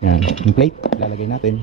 Yan, yung plate, lalagay natin.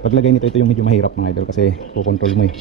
Paglagay nito, ito yung medyo mahirap mga idol kasi kukontrol mo eh.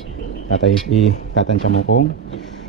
Tatay, itatansya mo kung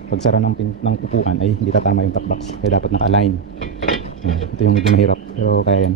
pagsara ng, ng upuan ay hindi tatama yung top box. Kaya dapat naka-align. Ito yung medyo mahirap pero kaya yan.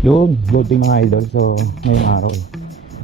Yun, loading mga idol. So, ngayong araw eh,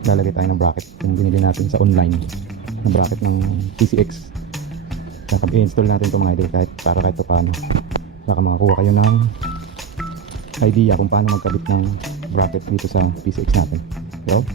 lalagay tayo ng bracket yung binili natin sa online na bracket ng PCX. Saka i-install natin ito mga idol kahit para kahit pa paano. Saka makakuha kayo ng idea kung paano magkabit ng bracket dito sa PCX natin. So,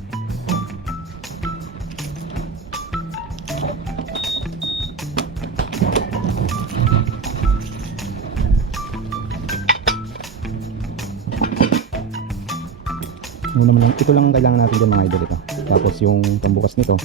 Muna mo lang, ito lang ang kailangan natin dyan mga idol ito. Tapos yung pambukas nito,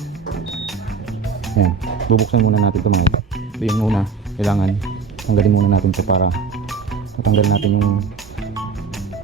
yan, bubuksan muna natin ito mga idol. Ito yung muna, kailangan tanggalin muna natin ito para matanggal natin yung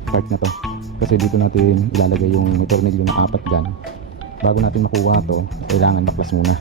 part na to. Kasi dito natin ilalagay yung tornilyo na apat dyan. Bago natin makuha to, kailangan baklas muna.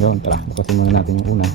Yun, tara, baklasin muna natin yung una.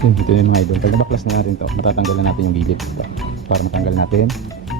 Yun, ito yung mga idol. Pag nabaklas na natin to, matatanggal na natin yung gilid. Ito, para matanggal natin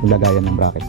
yung lagayan ng bracket.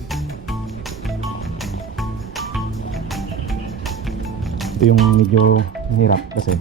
Ito yung medyo mahirap kasi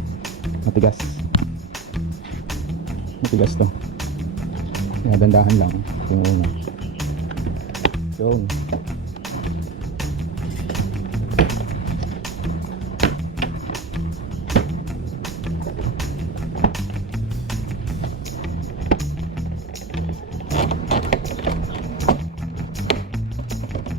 matigas. Matigas to. Kaya dandahan lang. Ito yung una. Yun.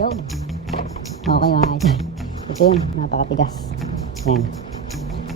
Yo. Okay mga idol. Ito yun, napakatigas. Yan.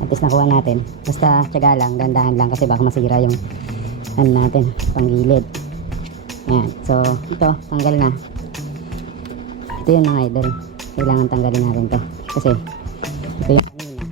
At nakuha natin. Basta tiyaga lang, dandahan lang kasi baka masira yung ano natin, panggilid. Yan. So, ito, tanggal na. Ito yun mga idol. Kailangan tanggalin natin to. Kasi, ito yung kanina.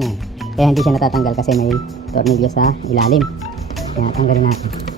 Yan. Kaya hindi siya natatanggal kasi may tornilyo sa ilalim. Yan, tanggalin natin.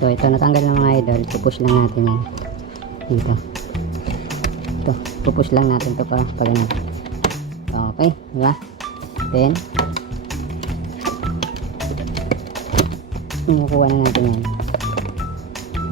So ito natanggal ng mga idol, pupush lang natin yan. Dito. Ito, pupush lang natin to pa pag ganun. Okay, di ba? Then kumukuha na natin yan.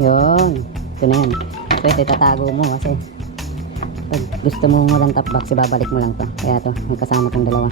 Yun. Ito na yan. So ito itatago mo kasi pag gusto mo walang top box, ibabalik mo lang to. Kaya to, magkasama tong dalawa.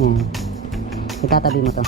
Yan. Itatabi mo to.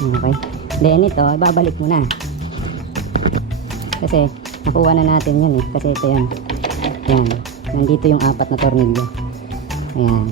Okay. Then ito, ibabalik mo na. Kasi nakuha na natin yun eh. Kasi ito yan. Yan. Nandito yung apat na tornilyo. Ayan.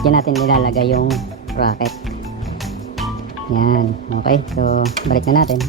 Diyan natin nilalagay yung bracket. Yan. Okay. So, balik na natin.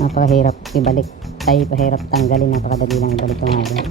Napakahirap ibalik. Ay, pahirap tanggalin. Napakadali lang ibalik ito nga.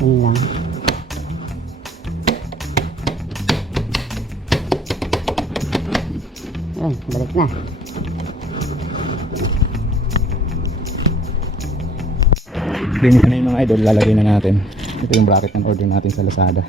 Yun lang. Balik na. Linis na yung mga idol, lalagay na natin. Ito yung bracket ng order natin sa Lazada.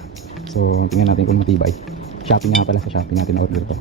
So, tingnan natin kung matibay. Shopee nga pala sa Shopee natin na order ko.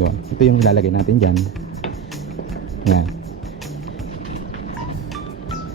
Yun. Ito yung ilalagay natin dyan. Yan.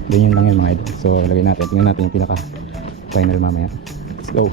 Ganyan lang yun mga idol. So, ilagay natin. Tingnan natin yung pinaka final mamaya. Let's go.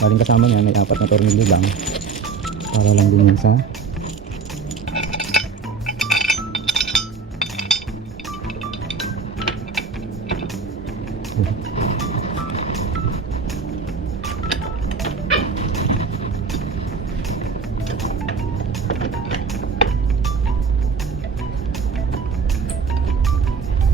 Baling kasama niya, may apat na tornilyo lang. Para lang din yan sa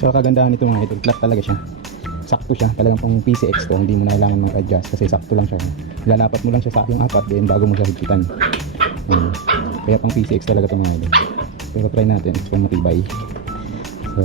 So kagandahan nito mga idol, flat talaga siya. Sakto siya, talagang pang PCX to, hindi mo na kailangan mag-adjust kasi sakto lang siya. Ilalapat mo lang siya sa yung apat, then bago mo siya higpitan. Ayan. Kaya pang PCX talaga ito mga idol. Pero try natin kung matibay. So,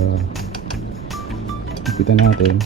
higpitan natin.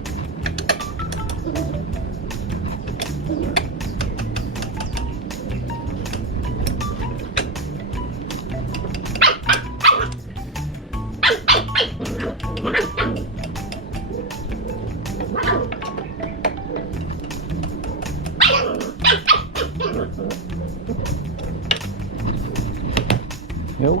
Yo.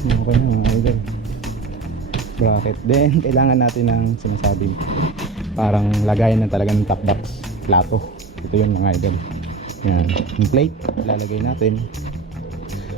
Okay na mga idol. Bracket. Then, kailangan natin ng sinasabing parang lagayan ng talaga ng top box plato. Ito yun mga idol. Yan. Yung plate, lalagay natin.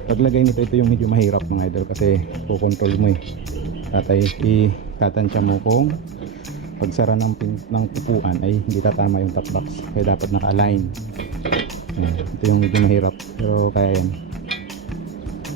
Paglagay nito, ito yung medyo mahirap mga idol kasi kukontrol mo eh. Tatay, i-tatansya mo kung pagsara ng, pin, ng upuan ay hindi tatama yung top box. Kaya dapat naka-align. Ito yung medyo mahirap. Pero kaya yan.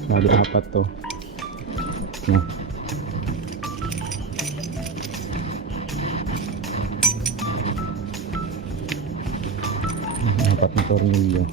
Lalo apat to. Yan. Apat na tornilyo.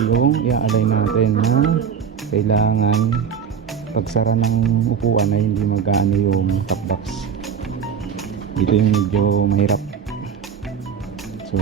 Yung i-align natin na kailangan pagsara ng upuan ay hindi mag-ano yung top box dito yung medyo mahirap. So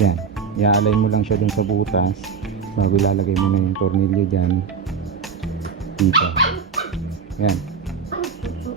yan. I-align mo lang siya dun sa butas bago ilalagay mo na yung tornilyo dyan. Dito. Yan.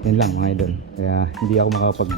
Yan lang mga idol. Kaya hindi ako makapag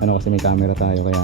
ano kasi may camera tayo kaya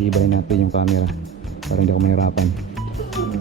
iibahin natin yung camera para hindi ako mahirapan.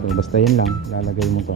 So basta yan lang. Lalagay mo to.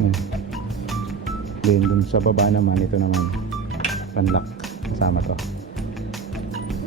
Yan Then dun sa baba naman, ito naman panlock kasama to.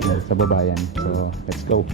Yan, sa baba yan. So, let's go.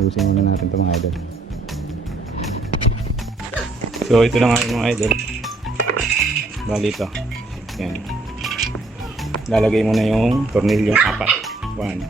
Ayusin muna natin to mga idol. So, ito na nga yung mga idol. Bali ito. Yan. Lalagay mo na yung tornilyong apat. 1,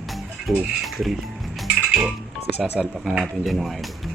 2, 3, 4. Kasi sasalpak na natin dyan mga idol.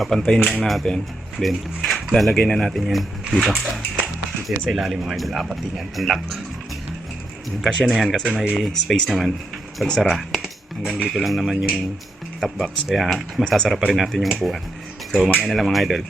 Papantayin lang natin. Then lalagay na natin yan dito. Dito yan sa ilalim mga idol. Apat din yan. Unlock. Kasya na yan kasi may space naman pagsara. Hanggang dito lang naman yung top box. Kaya masasara pa rin natin yung upuan. So mamaya na lang mga idol.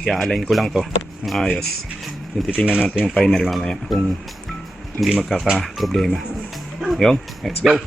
Kaya align ko lang to. Ng ayos. Yung titingnan natin yung final mamaya kung hindi magkaka problema yun. Let's go.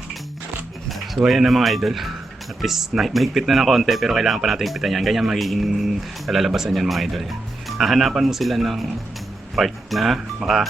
So ayan na mga idol at least na, mahigpit na ng konti pero kailangan pa natin higpitan yan. Ganyan magiging kalalabasan yan mga idol. Hahanapan mo sila ng part na maka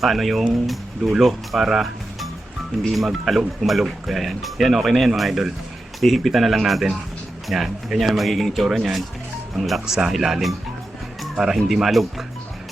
paano yung dulo para hindi mag-alog, kumalog kaya yan. Yan okay na yan mga idol. Hihigpitan na lang natin. Yan. Ganyan magiging tsura niyan. Ang lock sa ilalim. Para hindi malog.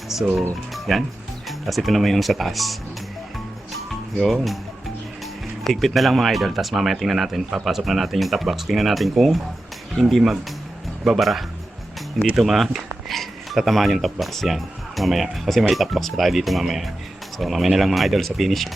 So yan. Tapos ito naman yung sa taas. Yun higpit na lang mga idol. Tapos mamaya tingnan natin. Papasok na natin yung top box. Tingnan natin kung hindi magbabara. Hindi ito mag tatamaan yung top box. Yan. Mamaya. Kasi may top box pa tayo dito mamaya. So mamaya na lang mga idol sa finish.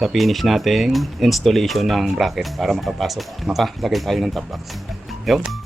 Sa finish nating installation ng bracket para makapasok makalagay tayo ng top box. Yun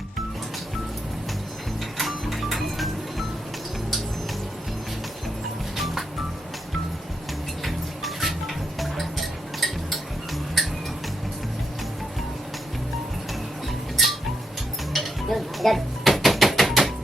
Yun, agad.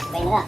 Sabay na.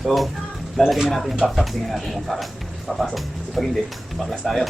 So, lalagyan na natin yung top box, tingnan natin kung para papasok. Kasi pag hindi, baklas tayo.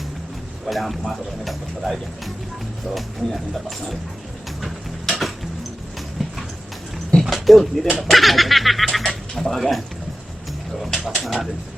So, kailangan pumasok kasi may top pa tayo dyan. So, hindi natin top box natin. Yun, dito yung box natin. Napakagaan. So, pasok na natin.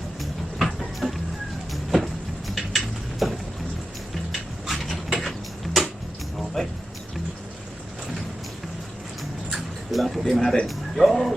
Problema natin. Yo!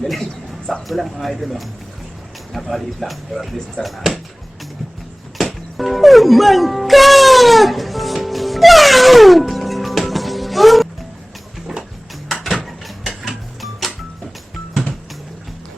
Galing. Sakto lang mga idol. Oh. Napakaliit lang. Pero at least isara natin.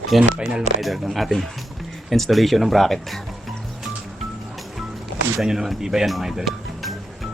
Yan ang final mga idol ng ating installation ng bracket. Kita nyo naman, tiba yan mga idol.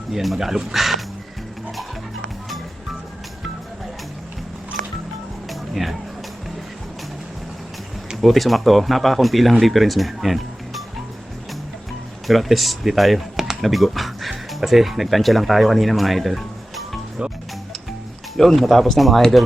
Hindi yan mag-aalog. Yan. Buti sumakto. Napakakunti lang ang difference niya. Yan. Pero at least di tayo nabigo. Kasi nagtansya lang tayo kanina mga idol. So, yun, matapos na mga idol.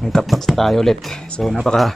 May top na tayo ulit. So napaka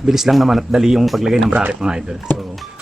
bilis lang naman at dali yung paglagay ng bracket mga idol. So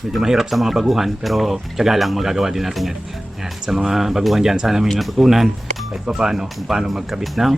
medyo mahirap sa mga baguhan pero tiyaga lang magagawa din natin yan. yan. Sa mga baguhan dyan sana may natutunan kahit pa paano kung paano magkabit ng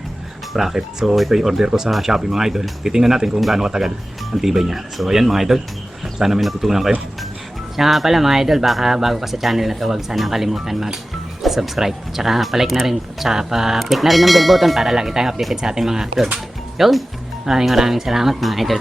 bracket. So ito yung order ko sa Shopee mga idol. Titingnan natin kung gaano katagal ang tibay niya. So ayan mga idol. Sana may natutunan kayo. Siya nga pala mga idol, baka bago ka sa channel na to, huwag sanang kalimutan mag subscribe. Tsaka pa-like na rin, tsaka pa-click na rin ng bell button para lagi tayong updated sa ating mga upload. Yun, maraming maraming salamat mga idol.